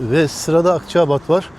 ve sırada Akçaabat var.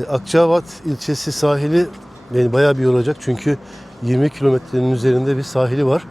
E, Akçaabat ilçesi sahili beni bayağı bir yoracak çünkü 20 kilometrenin üzerinde bir sahili var.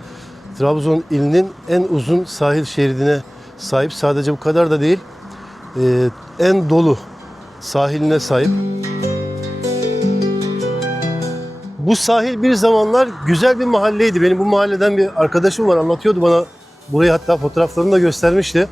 Trabzon ilinin en uzun sahil şeridine sahip. Sadece bu kadar da değil. e, en dolu sahiline sahip. Bu sahil bir zamanlar güzel bir mahalleydi. Benim bu mahalleden bir arkadaşım var anlatıyordu bana. Burayı hatta fotoğraflarını da göstermişti.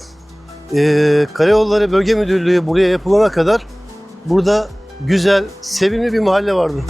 Ee, Karayolları Bölge Müdürlüğü buraya yapılana kadar burada güzel, sevimli bir mahalle vardı.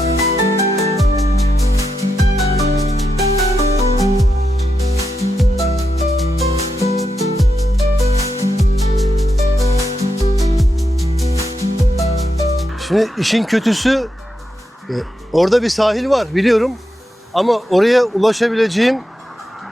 Şimdi işin kötüsü e, orada bir sahil var biliyorum ama oraya ulaşabileceğim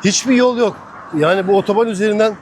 hiçbir yol yok. Yani bu otoban üzerinden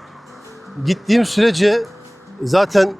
gittiğim sürece zaten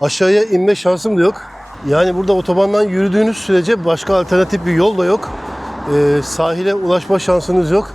aşağıya inme şansım da yok. Yani burada otobandan yürüdüğünüz sürece başka alternatif bir yol da yok. Ee, sahile ulaşma şansınız yok.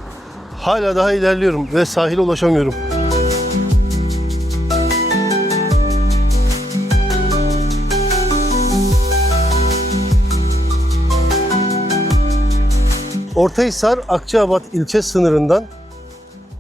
Hala daha ilerliyorum ve sahile ulaşamıyorum. Ortahisar Akçaabat ilçe sınırından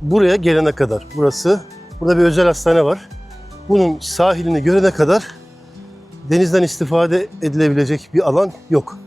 buraya gelene kadar. Burası, burada bir özel hastane var. Bunun sahilini görene kadar denizden istifade edilebilecek bir alan yok.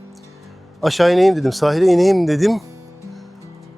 Aşağı ineyim dedim, sahile ineyim dedim.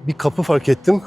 Bir kapı fark ettim.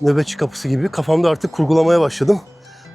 Nöbetçi kapısı gibi. Kafamda artık kurgulamaya başladım.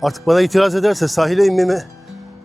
Artık bana itiraz ederse sahile inmeme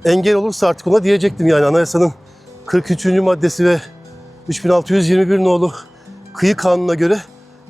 engel olursa artık ona diyecektim yani anayasanın 43. maddesi ve 3621 nolu kıyı kanununa göre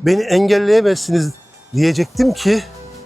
beni engelleyemezsiniz diyecektim ki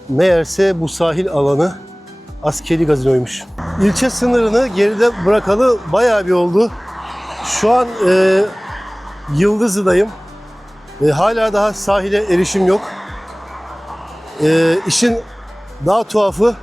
meğerse bu sahil alanı askeri gazinoymuş. İlçe sınırını geride bırakalı bayağı bir oldu. Şu an e, Yıldızlı'dayım. E, hala daha sahile erişim yok. E, işin daha tuhafı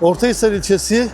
Ortahisar ilçesi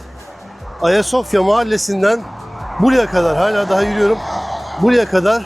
Ayasofya mahallesinden buraya kadar hala daha yürüyorum. Buraya kadar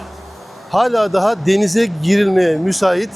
hala daha denize girilmeye müsait,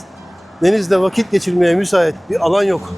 denizde vakit geçirmeye müsait bir alan yok.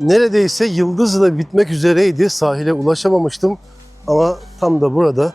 Neredeyse Yıldız'la bitmek üzereydi. Sahile ulaşamamıştım. Ama tam da burada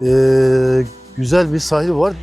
eee, güzel bir sahil var.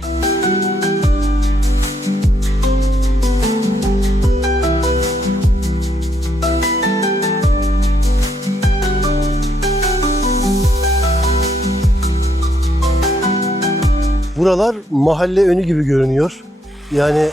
Buralar mahalle önü gibi görünüyor. Yani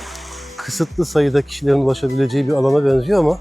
kısıtlı sayıda kişilerin ulaşabileceği bir alana benziyor ama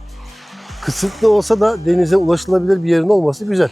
kısıtlı olsa da denize ulaşılabilir bir yerin olması güzel.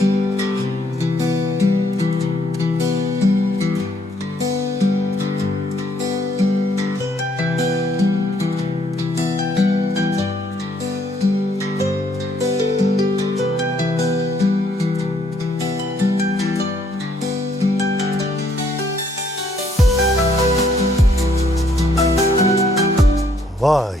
Vay.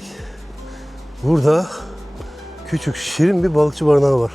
Burada küçük şirin bir balıkçı barınağı var.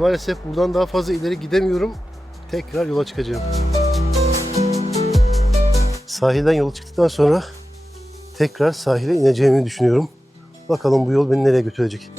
Maalesef buradan daha fazla ileri gidemiyorum. Tekrar yola çıkacağım. Sahilden yola çıktıktan sonra tekrar sahile ineceğimi düşünüyorum. Bakalım bu yol beni nereye götürecek.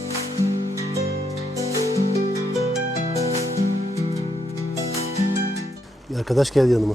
Bir arkadaş geldi yanıma.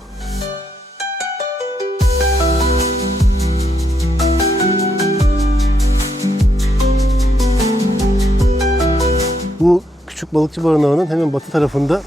Bu küçük balıkçı barınağının hemen batı tarafında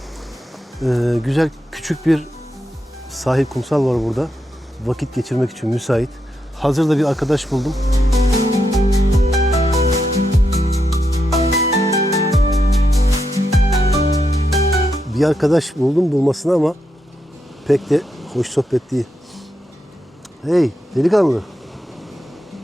e, güzel küçük bir sahil kumsal var burada. Vakit geçirmek için müsait. Hazırda bir arkadaş buldum. Bir arkadaş buldum bulmasına ama pek de hoş sohbet değil. Hey delikanlı.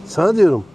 Sana diyorum.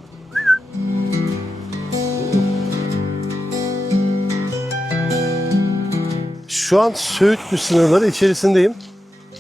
Şu an Söğütlü sınırları içerisindeyim.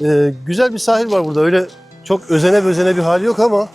Ee, güzel bir sahil var burada. Öyle çok özene bezene bir hali yok ama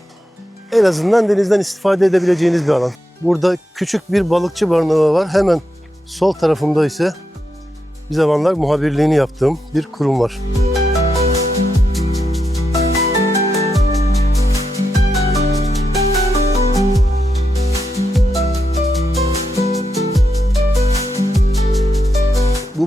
en azından denizden istifade edebileceğiniz bir alan. Burada küçük bir balıkçı barınağı var. Hemen sol tarafımda ise bir zamanlar muhabirliğini yaptığım bir kurum var.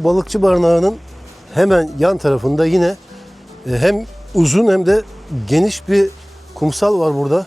Balıkçı barınağının hemen yan tarafında yine e, hem uzun hem de geniş bir kumsal var burada.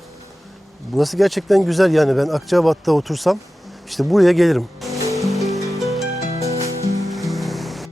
Burası gerçekten güzel yani ben Akçabat'ta otursam işte buraya gelirim.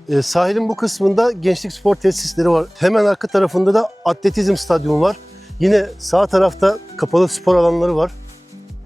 E, sahilin bu kısmında gençlik spor tesisleri var. Hemen arka tarafında da atletizm stadyumu var. Yine sağ tarafta kapalı spor alanları var.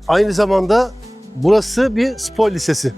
Aynı zamanda burası bir spor lisesi.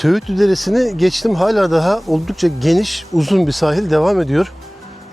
Söğütlü Deresi'ni geçtim hala daha oldukça geniş, uzun bir sahil devam ediyor.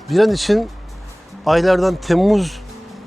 Bir an için aylardan Temmuz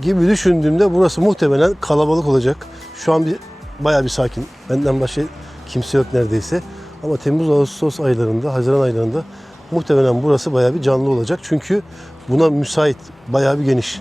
gibi düşündüğümde burası muhtemelen kalabalık olacak. Şu an bir bayağı bir sakin. Benden başka kimse yok neredeyse. Ama Temmuz, Ağustos aylarında, Haziran aylarında muhtemelen burası bayağı bir canlı olacak. Çünkü buna müsait, bayağı bir geniş.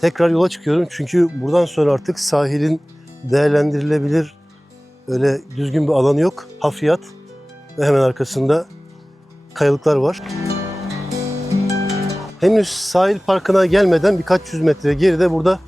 Tekrar yola çıkıyorum çünkü buradan sonra artık sahilin değerlendirilebilir öyle düzgün bir alanı yok. Hafriyat ve hemen arkasında kayalıklar var. Henüz sahil parkına gelmeden birkaç yüz metre geride burada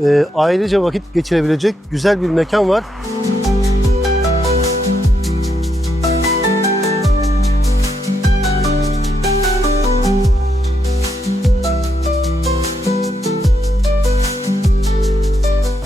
e, ailece vakit geçirebilecek güzel bir mekan var.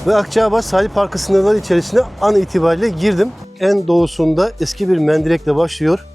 Ve Akçaabat Sahil Parkı sınırları içerisine an itibariyle girdim. En doğusunda eski bir mendirekle başlıyor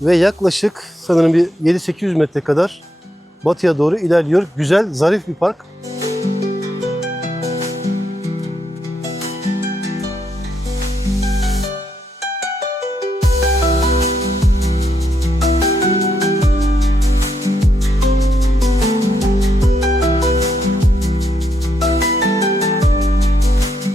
ve yaklaşık sanırım bir 7-800 metre kadar batıya doğru ilerliyor. Güzel, zarif bir park.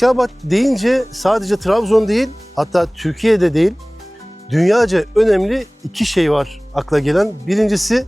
Akçabat deyince sadece Trabzon değil, hatta Türkiye'de değil, dünyaca önemli iki şey var akla gelen. Birincisi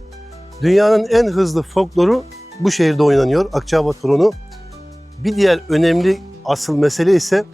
dünyanın en hızlı folkloru bu şehirde oynanıyor, Akçabat Horonu. Bir diğer önemli asıl mesele ise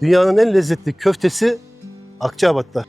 dünyanın en lezzetli köftesi Akçabat'ta.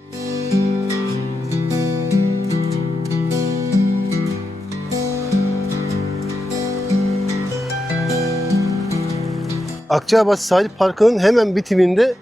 Akçaabat Sahil Parkı'nın hemen bitiminde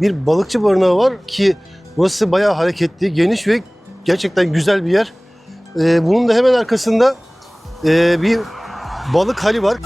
bir balıkçı barınağı var ki burası bayağı hareketli, geniş ve gerçekten güzel bir yer. Ee, bunun da hemen arkasında e, bir balık hali var.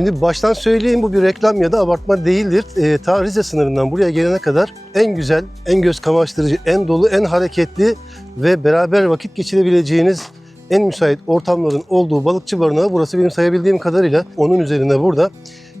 Şimdi baştan söyleyeyim bu bir reklam ya da abartma değildir. E, ta Rize sınırından buraya gelene kadar en güzel, en göz kamaştırıcı, en dolu, en hareketli ve beraber vakit geçirebileceğiniz en müsait ortamların olduğu balıkçı barınağı burası benim sayabildiğim kadarıyla. Onun üzerine burada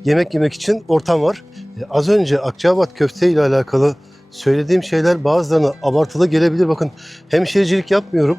yemek yemek için ortam var. E, az önce Akçabat köfte ile alakalı söylediğim şeyler bazılarına abartılı gelebilir. Bakın hemşirecilik yapmıyorum.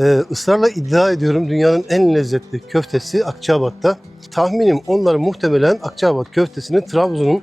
Ee, ısrarla iddia ediyorum dünyanın en lezzetli köftesi Akçabat'ta. Tahminim onlar muhtemelen Akçabat köftesini Trabzon'un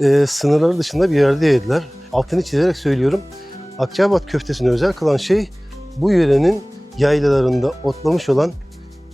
e, sınırları dışında bir yerde yediler. Altını çizerek söylüyorum. Akçabat köftesini özel kılan şey bu yörenin yaylalarında otlamış olan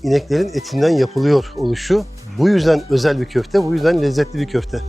ineklerin etinden yapılıyor oluşu. Bu yüzden özel bir köfte, bu yüzden lezzetli bir köfte.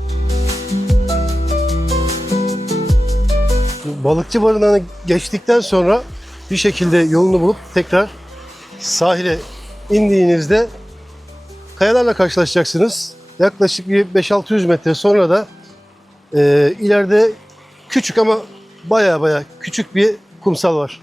Balıkçı barınağına geçtikten sonra bir şekilde yolunu bulup tekrar sahile indiğinizde kayalarla karşılaşacaksınız. Yaklaşık bir 5-600 metre sonra da e, ileride küçük ama baya baya küçük bir kumsal var.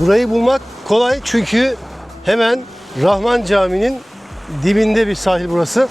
Burayı bulmak kolay çünkü hemen Rahman Camii'nin dibinde bir sahil burası.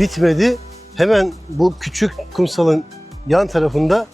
Bitmedi. Hemen bu küçük kumsalın yan tarafında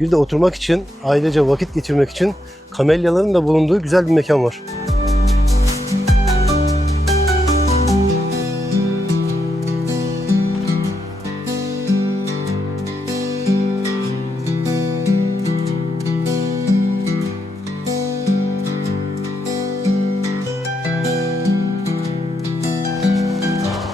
bir de oturmak için, ailece vakit geçirmek için kamelyaların da bulunduğu güzel bir mekan var.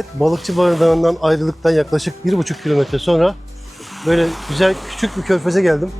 Nihayet balıkçı barınağından ayrılıktan yaklaşık bir buçuk kilometre sonra böyle güzel küçük bir körfeze geldim.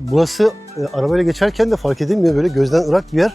Burası e, arabayla geçerken de fark edilmiyor böyle gözden ırak bir yer.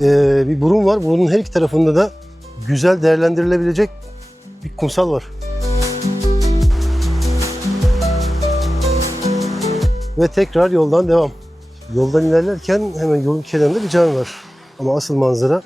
E, bir burun var. Burunun her iki tarafında da güzel değerlendirilebilecek bir kumsal var. Ve tekrar yoldan devam. Yoldan ilerlerken hemen yolun kenarında bir cami var. Ama asıl manzara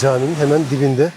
caminin hemen dibinde.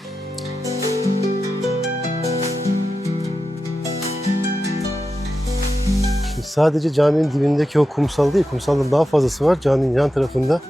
Şimdi sadece caminin dibindeki o kumsal değil, kumsalın daha fazlası var. Caminin yan tarafında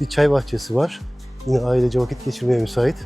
bir çay bahçesi var. Yine ailece vakit geçirmeye müsait.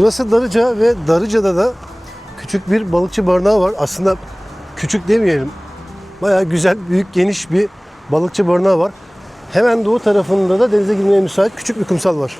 Burası Darıca ve Darıca'da da küçük bir balıkçı barınağı var. Aslında küçük demeyelim. Bayağı güzel, büyük, geniş bir balıkçı barınağı var. Hemen doğu tarafında da denize girmeye müsait küçük bir kumsal var.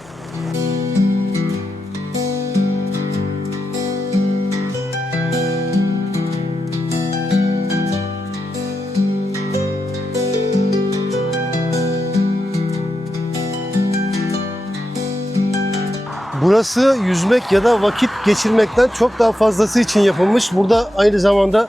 Burası yüzmek ya da vakit geçirmekten çok daha fazlası için yapılmış. Burada aynı zamanda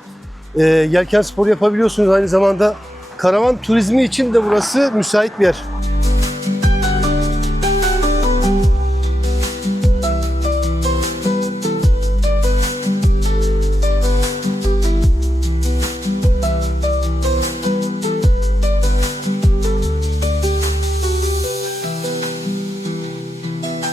e, yelken spor yapabiliyorsunuz. Aynı zamanda karavan turizmi için de burası müsait bir yer.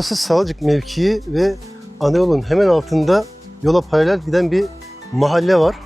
Burası Salacık mevkii ve ana yolun hemen altında yola paralel giden bir mahalle var.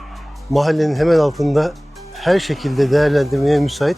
Mahallenin hemen altında her şekilde değerlendirmeye müsait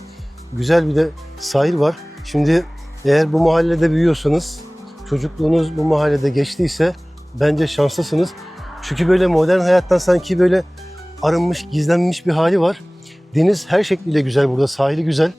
güzel bir de sahil var. Şimdi eğer bu mahallede büyüyorsanız, çocukluğunuz bu mahallede geçtiyse bence şanslısınız. Çünkü böyle modern hayattan sanki böyle arınmış, gizlenmiş bir hali var. Deniz her şekliyle güzel burada, sahili güzel.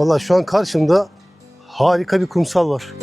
Valla şu an karşımda harika bir kumsal var.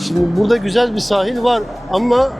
Şimdi burada güzel bir sahil var ama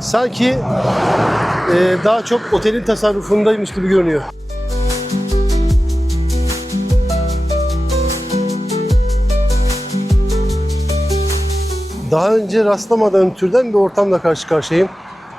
sanki e, daha çok otelin tasarrufundaymış gibi görünüyor. Daha önce rastlamadığım türden bir ortamla karşı karşıyayım.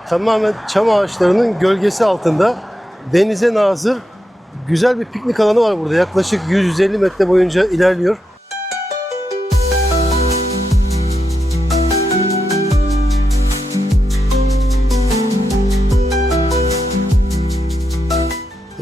Tamamen çam ağaçlarının gölgesi altında denize nazır güzel bir piknik alanı var burada. Yaklaşık 150 metre boyunca ilerliyor.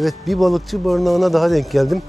Evet bir balıkçı barınağına daha denk geldim.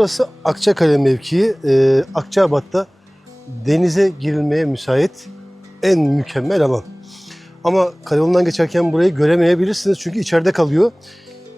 Burası Akçakale mevkii. Ee, Akçabat'ta denize girilmeye müsait en mükemmel alan. Ama kale geçerken burayı göremeyebilirsiniz çünkü içeride kalıyor.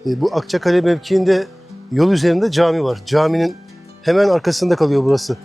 Ee, bu Akçakale mevkiinde yol üzerinde cami var. Caminin hemen arkasında kalıyor burası.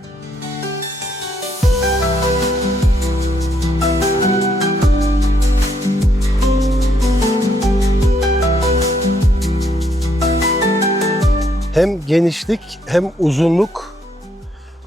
Hem genişlik hem uzunluk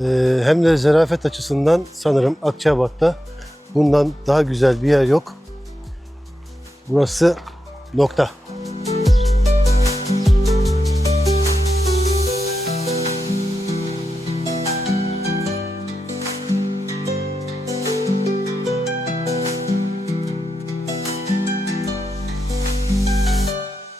e, hem de zarafet açısından sanırım Akçabat'ta bundan daha güzel bir yer yok. Burası nokta.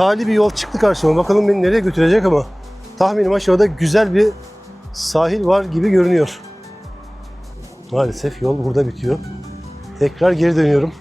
Tali bir yol çıktı karşıma. Bakalım beni nereye götürecek ama tahminim aşağıda güzel bir sahil var gibi görünüyor. Maalesef yol burada bitiyor. Tekrar geri dönüyorum.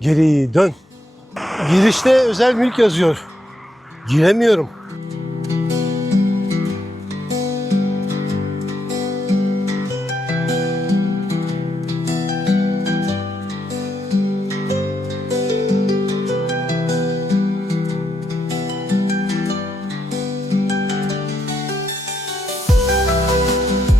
Geri dön. Girişte özel mülk yazıyor. Giremiyorum.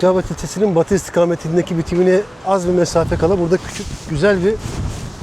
Cavat ilçesinin batı istikametindeki bitimine az bir mesafe kala burada küçük güzel bir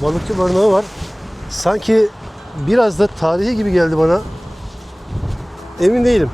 balıkçı barınağı var. Sanki biraz da tarihi gibi geldi bana. Emin değilim.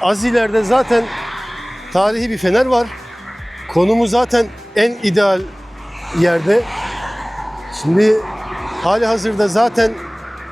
Az ileride zaten tarihi bir fener var. Konumu zaten en ideal yerde. Şimdi hali hazırda zaten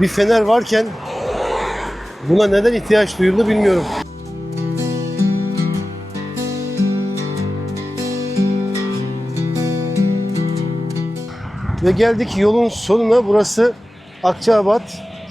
bir fener varken buna neden ihtiyaç duyuldu bilmiyorum. Ve geldik yolun sonuna. Burası Akçabat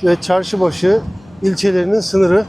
ve Çarşıbaşı ilçelerinin sınırı.